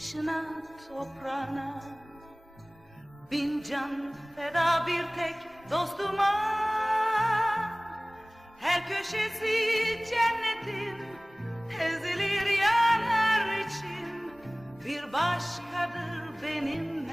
taşına toprağına. Bin can feda bir tek dostuma. Her köşesi cennetin ezilir yanar için. Bir başkadır benim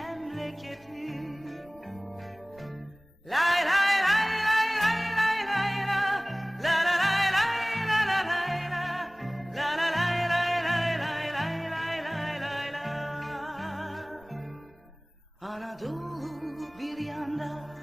bir yanda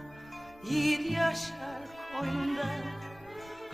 Yiğit yaşar koynunda.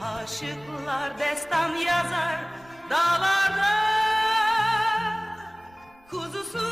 Aşıklar destan yazar dağlarda. Kuzusu